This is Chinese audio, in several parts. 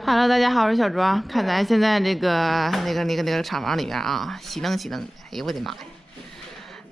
Hello，大家好，我是小庄。看咱现在这个那个那个那个厂房里面啊，稀楞稀楞的。哎呦我的妈呀！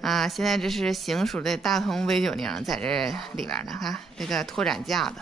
啊，现在这是行署的大通 V 九零在这里面呢，看这个拓展架子。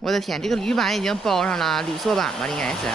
我的天，这个铝板已经包上了，铝塑板吧，应该是，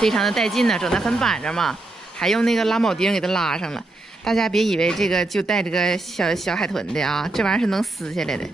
非常的带劲呢，整的很板正嘛，还用那个拉铆钉给它拉上了。大家别以为这个就带这个小小海豚的啊，这玩意儿是能撕下来的。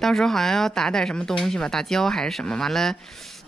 到时候好像要打点什么东西吧，打胶还是什么，完了，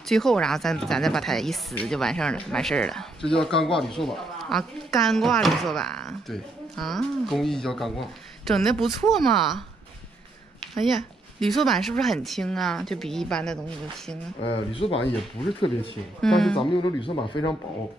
最后然后咱咱再把它一撕就完事儿了，完事儿了。这叫干挂铝塑板啊，干挂铝塑板。对。啊。工艺叫干挂。整的不错嘛。哎呀，铝塑板是不是很轻啊？就比一般的东西都轻啊。呃，铝塑板也不是特别轻，但是咱们用的铝塑板非常薄。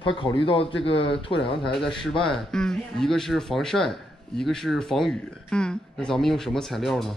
他考虑到这个拓展阳台在室外，嗯，一个是防晒，一个是防雨，嗯，那咱们用什么材料呢？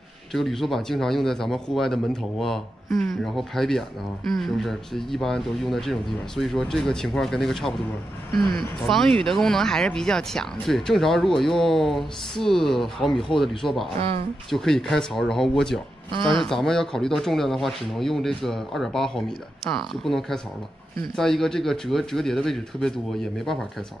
这个铝塑板经常用在咱们户外的门头啊，嗯，然后牌匾啊，是不是？这一般都是用在这种地方，所以说这个情况跟那个差不多。嗯，防雨的功能还是比较强的。对，正常如果用四毫米厚的铝塑板，嗯，就可以开槽然后窝脚，但是咱们要考虑到重量的话，只能用这个二点八毫米的，啊，就不能开槽了。嗯，再一个，这个折折叠的位置特别多，也没办法开槽，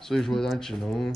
所以说咱只能，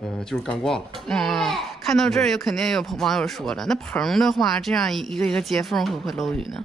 呃，就是干挂了。嗯，看到这儿，有肯定有网友说了，那棚的话，这样一个一个接缝会不会漏雨呢？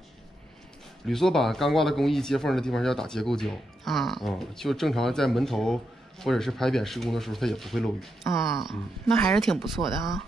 铝塑板干挂的工艺，接缝的地方要打结构胶啊。嗯，就正常在门头或者是牌匾施工的时候，它也不会漏雨。啊，嗯那还是挺不错的啊。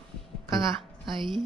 看看，哎呀，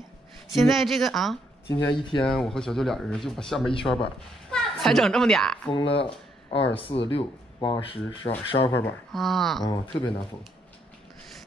现在这个啊，今天一天，我和小舅俩人就把下面一圈板。才整这么点儿，封了二四六八十十二十二块板啊，嗯，特别难封。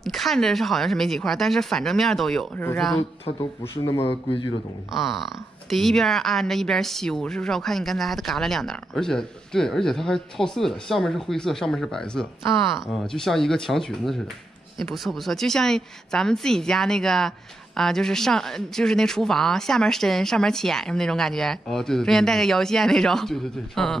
你看着是好像是没几块，但是反正面都有，是不是？它都它都不是那么规矩的东西啊，得一边安着一边修，是不是？我看你刚才还嘎了两刀。而且对，而且它还套色的，下面是灰色，上面是白色啊，嗯，就像一个墙裙子似的。也不错不错，就像咱们自己家那个。啊，就是上，就是那厨房下面深，上面浅，什么那种感觉啊？对对，中间带个腰线那种。对对对，差不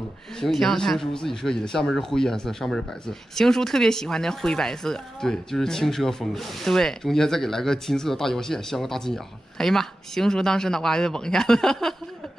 多。行，也是行叔自己设计的，下面是灰颜色，上面是白色。行叔特别喜欢那灰白色。对，就是轻奢风格。对，中间再给来个金色大腰线，镶个大金牙。哎呀妈，行叔当时脑瓜就嗡下了。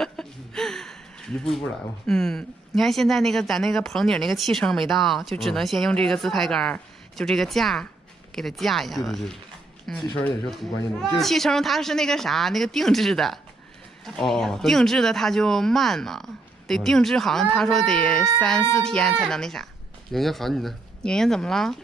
一步一步来吧。嗯，你看现在那个咱那个棚顶那个气撑没到，就只能先用这个自拍杆，就这个架，给它架一下。对对对。气撑也是很关键的。气撑它是那个啥，那个定制的。哦。定制的它就慢嘛，得定制，好像他说得三四天才能那啥。莹莹喊你呢。莹莹怎么了？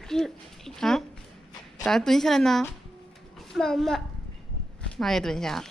啊？咋蹲下来呢？妈妈。妈也蹲下。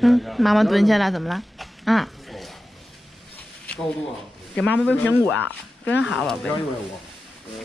嗯，妈妈蹲下来，怎么了？啊。高度啊。给妈妈喂苹果，真好，宝贝。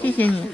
谢谢你。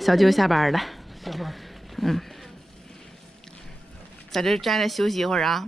小舅下班了，嗯，在这站着休息一会儿啊。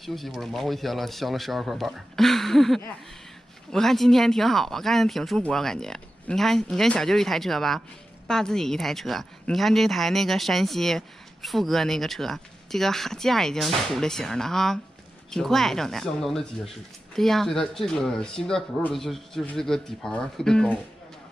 休息一会儿，忙活一天了，镶了十二块板。我看今天挺好啊，干的挺出活，我感觉。你看，你跟小舅一台车吧，爸自己一台车。你看这台那个山西富哥那个车，这个架已经出了型了哈，挺快整的，相当的结实。对呀。这台这个新代 Pro 的就就是这个底盘特别高，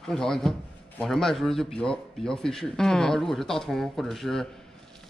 正常你看。往上卖时候就比较比较费事。正常如果是大通或者是，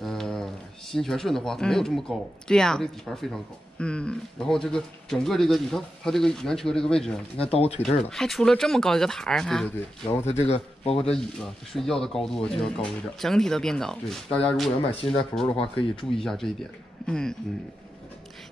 呃新全顺的话，它没有这么高。对呀。它这底盘非常高。嗯。然后这个整个这个，你看它这个原车这个位置，你看到我腿这儿了。还出了这么高一个台儿，对对对。然后它这个包括这椅子，睡觉的高度就要高一点。整体都变高。对，大家如果要买新一代 Pro 的话，可以注意一下这一点。嗯嗯。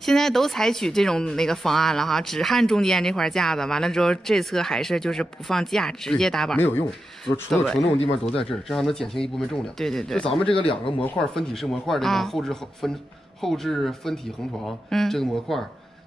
现在都采取这种那个方案了哈，只焊中间这块架子，完了之后这侧还是就是不放架，直接打板，没有用，就是所有承重的地方都在这儿，这样能减轻一部分重量。对对对，就咱们这个两个模块分体式模块这个后置后分后置分体横床，嗯，这个模块。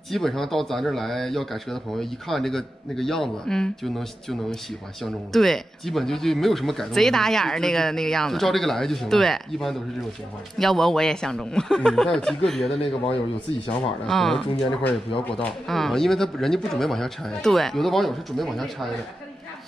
基本上到咱这儿来要改车的朋友，一看这个那个样子，嗯，就能就能喜欢相中了。对，基本就就没有什么改动。贼打眼儿那个那个样子，就照这个来就行了。对，一般都是这种情况。要我我也相中了。嗯，但有极个别的那个网友有自己想法的，可能中间这块也不要过道啊，因为他人家不准备往下拆。对，有的网友是准备往下拆的。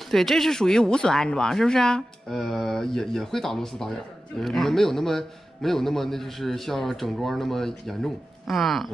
对，这是属于无损安装，是不是？呃，也也会打螺丝打眼儿，没没有那么没有那么那就是像整装那么严重。嗯，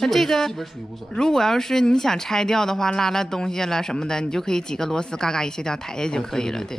那这个基本属于无损。如果要是你想拆掉的话，拉拉东西了什么的，你就可以几个螺丝嘎嘎一卸掉，抬下就可以了。对，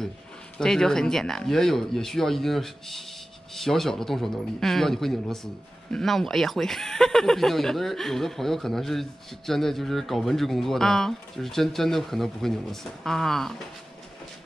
这就很简单。也有也需要一定小小的动手能力，需要你会拧螺丝。那我也会。有的人有的朋友可能是真的就是搞文职工作的，啊就是真真的可能不会拧螺丝。啊。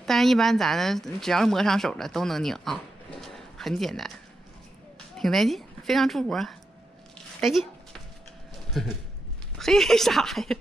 但是，一般咱只要是摸上手了，都能拧啊，很简单，挺带劲，非常出活，带劲。嘿，啥呀？